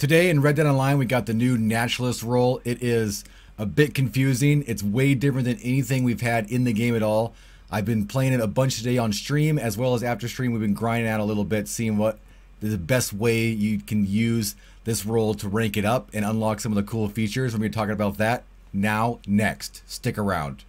Today in Red Dead Online, we got the new Naturalist role. It is a bit confusing. It's way different than anything we've had in the game at all. I've been playing it a bunch today on stream, as well as after stream, we've been grinding out a little bit, seeing what the best way you can use this role to rank it up and unlock some of the cool features. We're going to be talking about that now next. Stick around.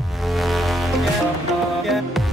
Yeah, yeah.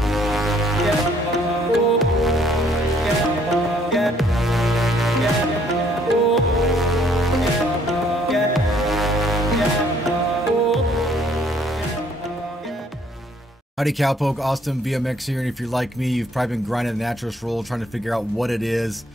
Howdy Cowpoke, Austin BMX here, and if you're like me, you've probably been grinding the Naturalist role, trying to figure out what it is,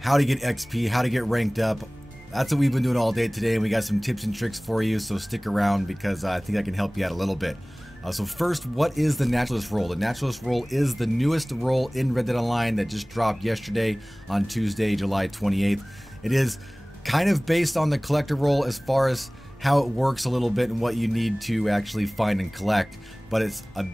how to get XP, how to get ranked up. That's what we've been doing all day today, and we got some tips and tricks for you, so stick around because uh, I think I can help you out a little bit. Uh, so first, what is the Naturalist role? The Naturalist role is the newest role in Red Dead Online that just dropped yesterday on Tuesday, July 28th. It is kind of based on the Collector role as far as how it works a little bit and what you need to actually find and collect. But it's a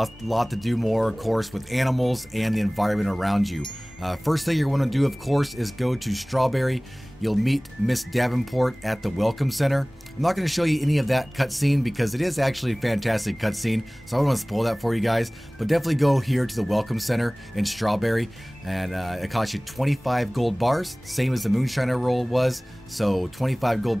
lot to do more, of course, with animals and the environment around you. Uh, first thing you want to do, of course, is go to Strawberry. You'll meet Miss Davenport at the Welcome Center. I'm not going to show you any of that cutscene because it is actually a fantastic cutscene, so I don't want to spoil that for you guys. But definitely go here to the Welcome Center in Strawberry, and uh, it costs you 25 gold bars, same as the Moonshiner role was. So 25 gold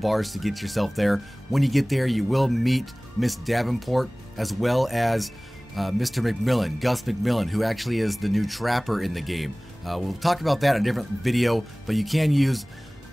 bars to get yourself there. When you get there, you will meet Miss Davenport as well as uh, Mr. McMillan, Gus McMillan, who actually is the new trapper in the game. Uh, we'll talk about that in a different video, but you can use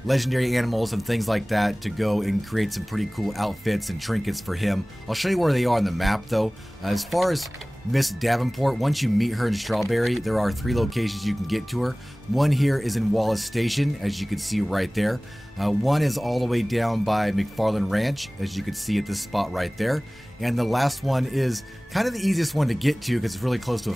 legendary animals and things like that to go and create some pretty cool outfits and trinkets for him. I'll show you where they are on the map though. As far as Miss Davenport, once you meet her in Strawberry, there are three locations you can get to her. One here is in Wallace Station, as you can see right there. Uh, one is all the way down by McFarland Ranch, as you can see at this spot right there. And the last one is kind of the easiest one to get to because it's really close to a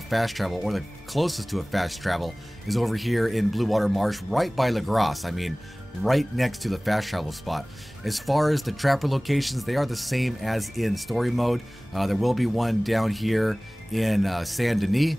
fast travel, or the closest to a fast travel is over here in Blue Water Marsh, right by Lagras. I mean, right next to the fast travel spot. As far as the trapper locations, they are the same as in story mode. Uh, there will be one down here in uh, Saint Denis.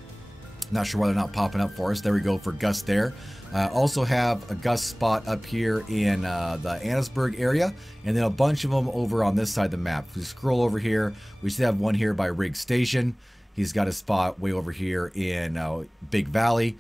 Not sure why they're not popping up for us. There we go for Gus there. Uh, also have a Gus spot up here in uh, the Annesburg area, and then a bunch of them over on this side of the map. If we scroll over here, we should have one here by Riggs Station. He's got a spot way over here in uh, Big Valley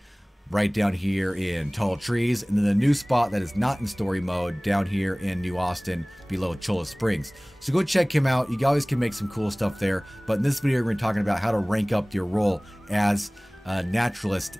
right down here in Tall Trees, and then the new spot that is not in story mode down here in New Austin below Cholla Springs. So go check him out. You always can make some cool stuff there. But in this video, we're talking about how to rank up your role as a naturalist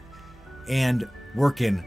and working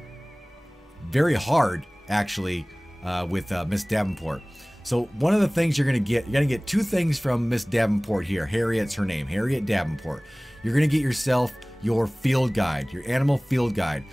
very hard, actually, uh, with uh, Miss Davenport. So one of the things you're going to get, you're going to get two things from Miss Davenport here. Harriet's her name, Harriet Davenport. You're going to get yourself your field guide, your animal field guide.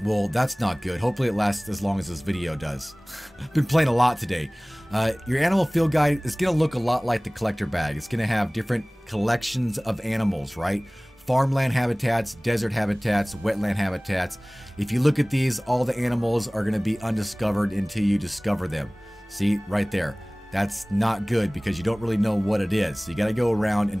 Well, that's not good. Hopefully it lasts as long as this video does. Been playing a lot today. Uh, your animal field guide is going to look a lot like the collector bag. It's going to have different collections of animals, right? Farmland habitats, desert habitats, wetland habitats. If you look at these, all the animals are going to be undiscovered until you discover them. See, right there. That's not good because you don't really know what it is. So you got to go around and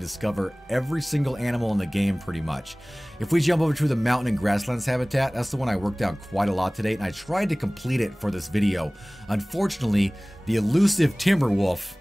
discover every single animal in the game pretty much. If we jump over to the mountain and grasslands habitat, that's the one I worked on quite a lot today and I tried to complete it for this video. Unfortunately, the elusive Timberwolf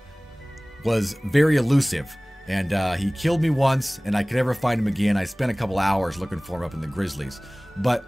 was very elusive and uh, he killed me once and I could never find him again. I spent a couple hours looking for him up in the Grizzlies. But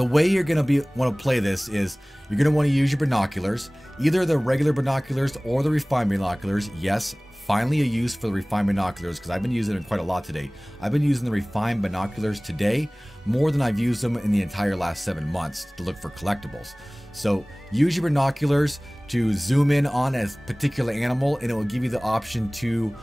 the way you're going to be want to play this is you're going to want to use your binoculars, either the regular binoculars or the refined binoculars. Yes, finally a use for the refined binoculars because I've been using them quite a lot today. I've been using the refined binoculars today more than I've used them in the entire last seven months to look for collectibles. So use your binoculars to zoom in on a particular animal and it will give you the option to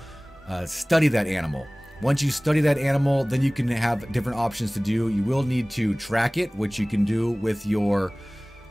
uh, study that animal. Once you study that animal, then you can have different options to do. You will need to track it, which you can do with your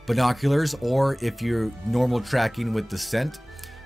binoculars, or if you're normal tracking with the scent.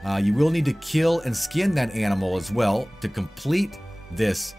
Uh, you will need to kill and skin that animal as well to complete this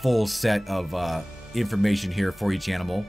full set of uh, information here for each animal.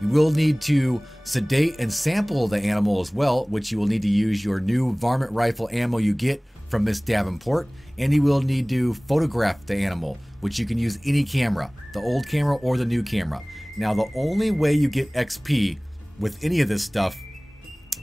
You will need to sedate and sample the animal as well, which you will need to use your new varmint rifle ammo you get from Miss Davenport and you will need to photograph the animal, which you can use any camera, the old camera or the new camera. Now, the only way you get XP with any of this stuff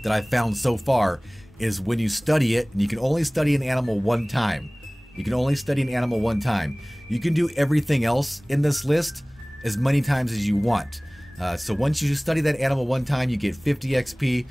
that I've found so far is when you study it, and you can only study an animal one time. You can only study an animal one time. You can do everything else in this list as many times as you want. Uh, so once you study that animal one time, you get 50 XP,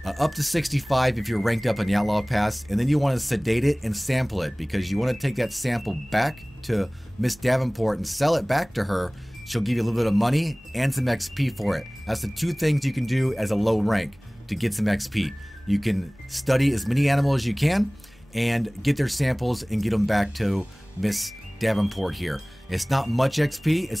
uh, up to 65 if you're ranked up on the Outlaw Pass, and then you want to sedate it and sample it because you want to take that sample back to Miss Davenport and sell it back to her. She'll give you a little bit of money and some XP for it. That's the two things you can do as a low rank to get some XP. You can study as many animals as you can and get their samples and get them back to Miss Davenport here. It's not much XP, it's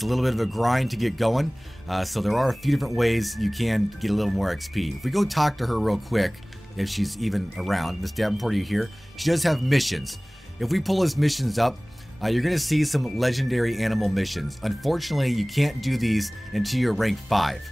a little bit of a grind to get going. Uh, so there are a few different ways you can get a little more XP. If we go talk to her real quick, if she's even around, Miss Davenport, are you here? She does have missions. If we pull his missions up, uh, you're going to see some legendary animal missions. Unfortunately, you can't do these until you're rank 5.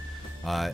Uh,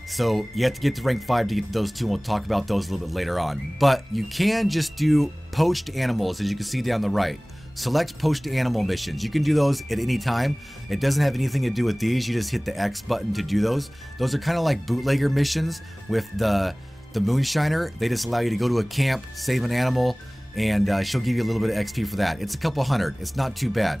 so you have to get to rank 5 to get to those two, and we'll talk about those a little bit later on. But you can just do poached animals, as you can see down the right. Select poached animal missions. You can do those at any time. It doesn't have anything to do with these. You just hit the X button to do those. Those are kind of like bootlegger missions with the the moonshiner. They just allow you to go to a camp, save an animal, and uh, she'll give you a little bit of XP for that. It's a couple hundred. It's not too bad.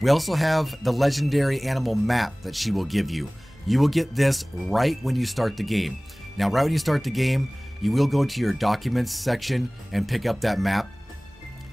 We also have the legendary animal map that she will give you. You will get this right when you start the game. Now, right when you start the game, you will go to your documents section and pick up that map.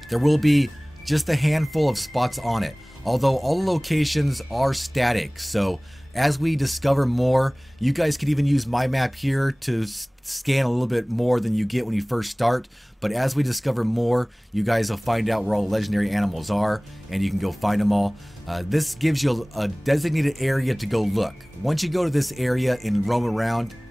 There will be just a handful of spots on it, although all the locations are static. So as we discover more, you guys could even use my map here to scan a little bit more than you get when you first start. But as we discover more, you guys will find out where all the legendary animals are, and you can go find them all. Uh, this gives you a, a designated area to go look. Once you go to this area and roam around,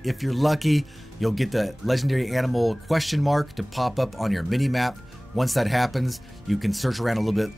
if you're lucky, you'll get the legendary animal question mark to pop up on your mini map. Once that happens, you can search around a little bit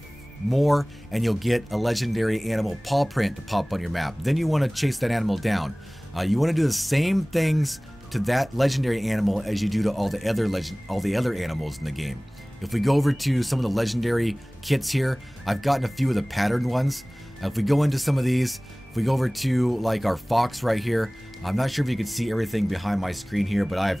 more and you'll get a legendary animal paw print to pop on your map. Then you want to chase that animal down. Uh, you want to do the same things to that legendary animal as you do to all the other legend all the other animals in the game. If we go over to some of the legendary kits here, I've gotten a few of the patterned ones. Uh, if we go into some of these, if we go over to like our fox right here, I'm not sure if you can see everything behind my screen here, but I have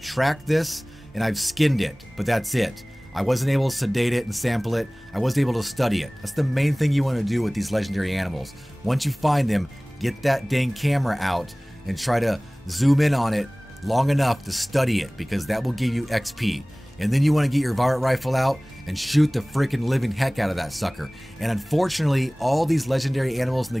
tracked this and I've skinned it, but that's it. I wasn't able to sedate it and sample it. I wasn't able to study it. That's the main thing you want to do with these legendary animals. Once you find them, get that dang camera out and try to zoom in on it long enough to study it because that will give you XP. And then you want to get your varmint rifle out and shoot the freaking living heck out of that sucker. And unfortunately, all these legendary animals in the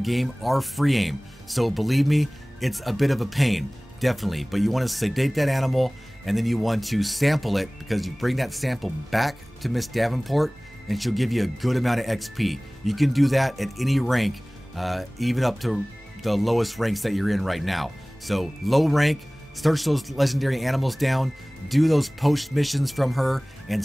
game are free aim. So believe me, it's a bit of a pain, definitely. But you want to sedate that animal and then you want to sample it because you bring that sample back to Miss Davenport and she'll give you a good amount of XP. You can do that at any rank, uh, even up to the lowest ranks that you're in right now. So low rank, search those legendary animals down, do those post missions from her, and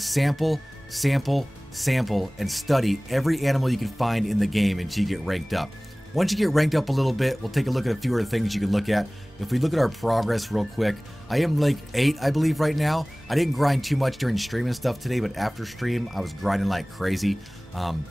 sample, sample, sample, and study every animal you can find in the game until you get ranked up. Once you get ranked up a little bit, we'll take a look at a few other things you can look at. If we look at our progress real quick, I am like 8, I believe, right now. I didn't grind too much during stream and stuff today, but after stream, I was grinding like crazy um,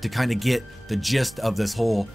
to kind of get the gist of this whole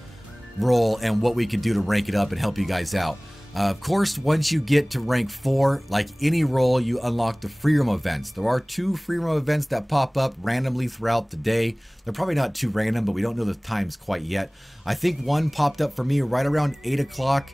role and what we can do to rank it up and help you guys out. Uh, of course, once you get to rank 4, like any role, you unlock the free roam events. There are two free roam events that pop up randomly throughout the day. They're probably not too random, but we don't know the times quite yet. I think one popped up for me right around 8 o'clock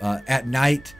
uh, at night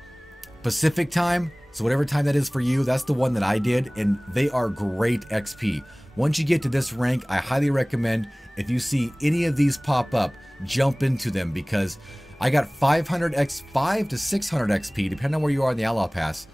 Pacific time. So whatever time that is for you, that's the one that I did, and they are great XP. Once you get to this rank, I highly recommend if you see any of these pop up, jump into them because I got 500 X, 5 to 600 XP, depending on where you are in the Outlaw Pass,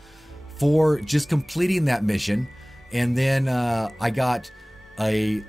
for just completing that mission. And then uh, I got a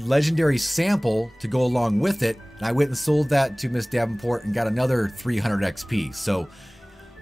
legendary sample to go along with it. And I went and sold that to Miss Davenport and got another 300 XP. So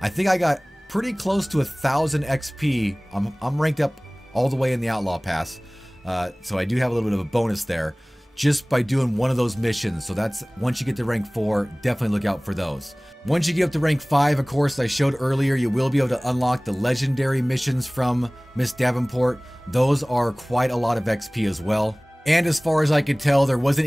I think I got pretty close to a thousand XP. I'm, I'm ranked up all the way in the Outlaw Pass. Uh, so I do have a little bit of a bonus there just by doing one of those missions. So that's once you get to rank 4, definitely look out for those. Once you get up to rank 5, of course, I showed earlier, you will be able to unlock the legendary missions from Miss Davenport. Those are quite a lot of XP as well. And as far as I could tell, there wasn't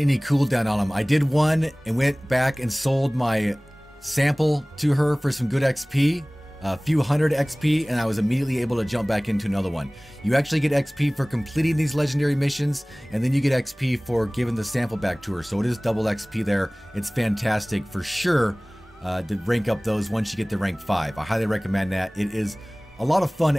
any cooldown on them. I did one and went back and sold my sample to her for some good XP. A few hundred XP and I was immediately able to jump back into another one. You actually get XP for completing these legendary missions and then you get XP for giving the sample back to her. So it is double XP there. It's fantastic for sure uh, to rank up those once you get to rank 5. I highly recommend that. It is a lot of fun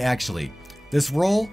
actually. This role,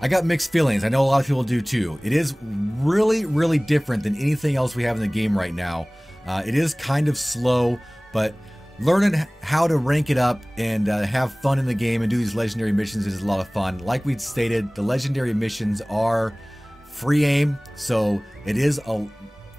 I got mixed feelings. I know a lot of people do too. It is really, really different than anything else we have in the game right now. Uh, it is kind of slow, but learning how to rank it up and uh, have fun in the game and do these legendary missions is a lot of fun. Like we stated, the legendary missions are free aim, so it is a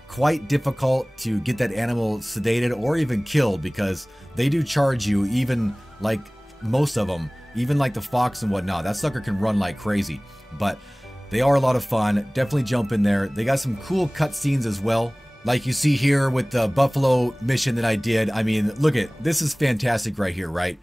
quite difficult to get that animal sedated or even killed because they do charge you even like most of them even like the fox and whatnot. That sucker can run like crazy but they are a lot of fun. Definitely jump in there. They got some cool cutscenes as well like you see here with the Buffalo mission that I did. I mean, look at this is fantastic right here, right?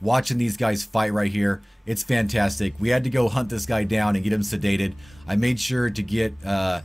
Watching these guys fight right here. It's fantastic. We had to go hunt this guy down and get him sedated. I made sure to get uh,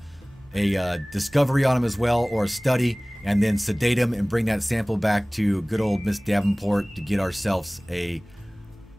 a uh, discovery on him as well or a study and then sedate him and bring that sample back to good old Miss Davenport to get ourselves a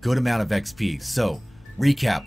good amount of XP. So, recap.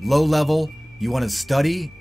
Low level, you want to study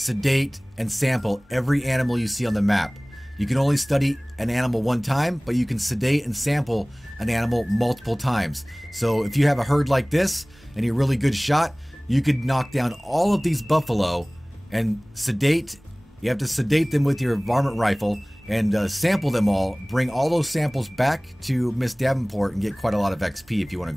sedate, and sample every animal you see on the map. You can only study an animal one time, but you can sedate and sample an animal multiple times. So if you have a herd like this and you're really good shot, you could knock down all of these buffalo and sedate. You have to sedate them with your varmint rifle and uh, sample them all. Bring all those samples back to Miss Davenport and get quite a lot of XP if you want to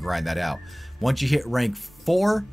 grind that out. Once you hit rank 4,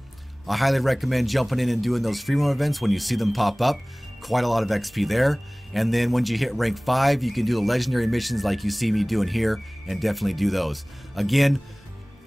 I highly recommend jumping in and doing those free roam events when you see them pop up. Quite a lot of XP there. And then once you hit rank 5, you can do the legendary missions like you see me doing here and definitely do those. Again,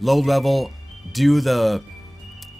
low level, do the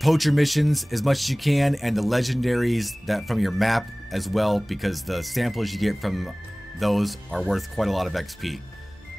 poacher missions as much as you can and the legendaries that from your map as well because the samples you get from those are worth quite a lot of XP.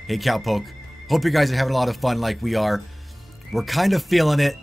Hey Cowpoke, hope you guys are having a lot of fun like we are. We're kind of feeling it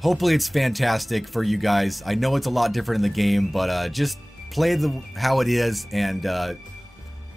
hopefully it's fantastic for you guys. I know it's a lot different in the game, but uh, just play the how it is and uh,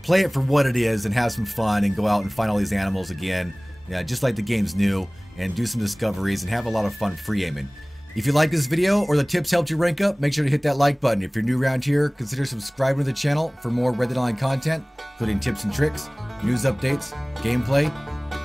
play it for what it is and have some fun and go out and find all these animals again. Yeah, just like the game's new and do some discoveries and have a lot of fun free aiming. If you like this video or the tips helped you rank up, make sure to hit that like button. If you're new around here, consider subscribing to the channel for more Red Dead Online content, including tips and tricks, news updates, gameplay,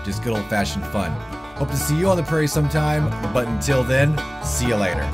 just good old-fashioned fun. Hope to see you on the prairie sometime, but until then, see you later.